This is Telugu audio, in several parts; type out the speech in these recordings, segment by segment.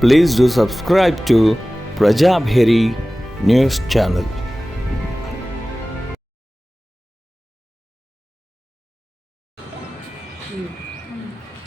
Please do subscribe to Prajabheri News Channel.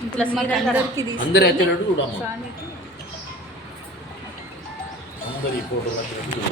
ఇట్లా అందరికి అందరు ఎత్తినట్టు చూడమ్మ అందరు ఈ ఫోటోలు ఎత్తినట్టు చూడు.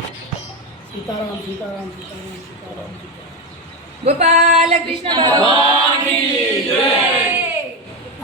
గోపాలకృష్ణ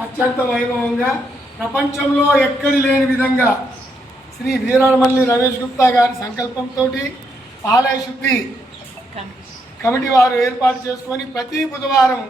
అత్యంత వైభవంగా ప్రపంచంలో ఎక్కడి లేని విధంగా శ్రీ వీరామల్లి రమేష్ గుప్తా గారి సంకల్పంతో ఆలయ శుద్ధి కమిటీ వారు ఏర్పాటు చేసుకొని ప్రతి బుధవారం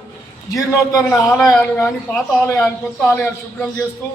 జీర్ణోద్ధరణ ఆలయాలు కానీ పాత ఆలయాలు కొత్త ఆలయాలు శుభ్రం చేస్తూ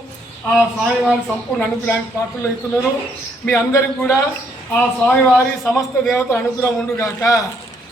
ఆ స్వామివారి సంపూర్ణ అనుగ్రహానికి పాత్రలు అవుతున్నారు మీ అందరికి కూడా ఆ స్వామివారి సమస్త దేవతల అనుగ్రహం ఉండుగాక.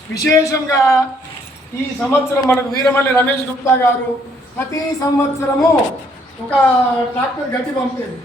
విశేషంగా ఈ సంవత్సరం మనకు వీరమల్లి రమేష్ గుప్తా గారు ప్రతి సంవత్సరము ఒక ట్రాక్టర్ గట్టి పంపేది.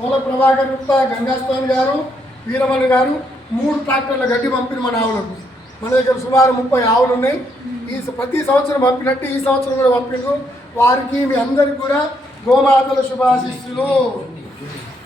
పోల ప్రభాకర్ గుప్తా గంగాస్వామి గారు వీరమణి గారు మూడు ట్రాక్టర్ల గడ్డి పంపిన మన ఆవులకు మన దగ్గర సుమారు ముప్పై ఆవులు ఉన్నాయి. ఈ స- ప్రతి సంవత్సరం పంపినట్టు ఈ సంవత్సరం కూడా పంపిండు వారికి మీ అందరికి కూడా గోమాతల శుభాశిస్సులు.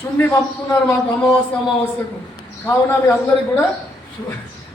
చున్ని పంపుతున్నారు మాకు అమావాస్య అమావాస్యకు. కావున మీ అందరికి కూడా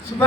శుభ